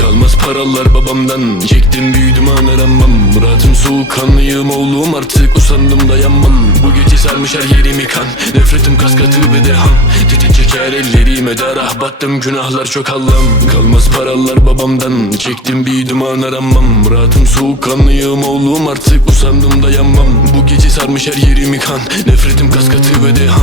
Kalmaz paralar babamdan. Çektim büyüdüm an aramam Muratım soğukkanlıyım oğlum. Artık usandım dayanmam. Bu gece sarmış her yerimi kan. Nefretim kas katı ve dehan. Tetik çeker ellerime darah. Battım günahlar çok Allah'ım Kalmaz paralar babamdan. Çektim büyüdüm an aramam Muratım soğukkanlıyım oğlum. Artık usandım dayanmam. Bu gece sarmış her yerimi kan. Nefretim kas katı ve dehan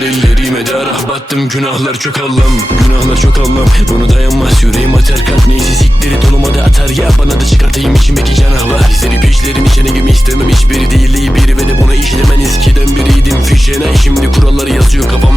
Çeker ellerime darah Battım günahlar çok Allah'ım. Günahlar çok Allah'ım. Bunu dayanmaz yüreğim atar kalp. Neyse sikleri doluma da atar ya. Bana da çıkartayım içimdeki canavar. Hisleri peşlerin içine gibi istemem. Hiçbiri değil iyi biri Ve de buna işlemen eskiden biriydim fişene Şimdi kuralları yazıyor ipneler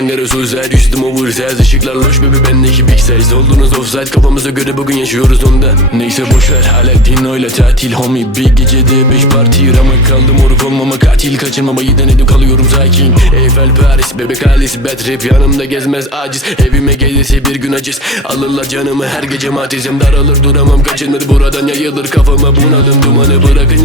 Ankara sözler üstüm oversize Işıklar loş bebe bendeki big size Oldunuz. Offside kafamıza göre bugün yaşıyoruz onda. Neyse boşver hala Dino ile tatil homie. Bir gecede beş parti ramak kaldım. Moruk olmama katil Kaçırmamayı denedim kalıyorum sakin. Eiffel Paris bebek Alice bad rap yanımda gezmez aciz. Evime gelirse bir gün aciz. Alırlar canımı her gece matizm daralır duramam Kaçınır buradan yayılır. Kafama bunalım dumanı Bırakın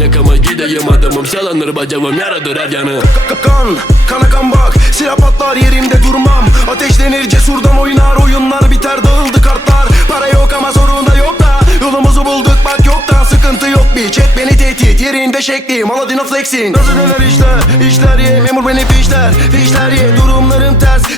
yakama gideyim adamım. Salanır bacağım yaradır her yanı. Kan, kana kan bak. Silah patlar yerimde durmam. Ateşlenir cesurdan oynar. Oyunlar biter dağıldı kartlar. Para yok ama sorun da yok da. Yolumuzu bulduk bak yoktan sıkıntı yok. Bir Çek beni tehdit yerinde şeklim Aladino flexing Nasıl döner işler? İşler ye memur beni fişler Fişler ye ters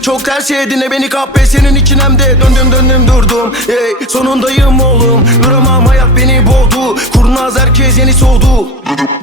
Çok ters ye dinle beni kahpe. Senin için hem de Döndüm döndüm durdum. Hey sonundayım oğlum. Duramam hayat beni boğdu. Kurnaz herkes yeni soğudu.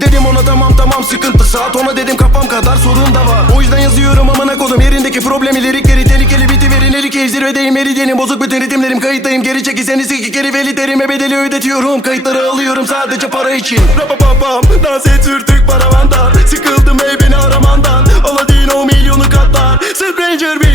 Dedim ona tamam tamam sıkıntı. Saat ona dedim kafam kadar sorun da var. O yüzden yazıyorum amına kodum. Yerindeki problemi lirikleri tehlikeli biti verin elik zirvedeyim meridyenim bozuk bütün ritimlerim kayıttayım. Geri çekilseniz iki kere veli terime bedeli ödetiyorum. Kayıtları alıyorum sadece para için. Rapapapam dans et sürtük paravandan. Sıkıldım ey beni aramandan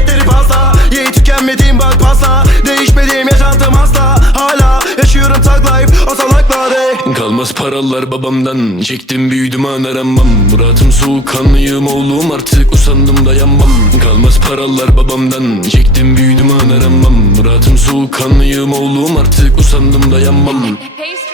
Stranger beatleri fazla. Ye tükenmedim bak pasta Değişmedim yaşantım asla. Hala yaşıyorum tag life o salaklar ey Kalmaz paralar babamdan. Çektim büyüdüm an aramam Muratım soğukkanlıyım oğlum. Artık usandım dayanmam. Kalmaz paralar babamdan. Çektim büyüdüm an aramam Muratım soğukkanlıyım oğlum. Artık usandım dayanmam. Hey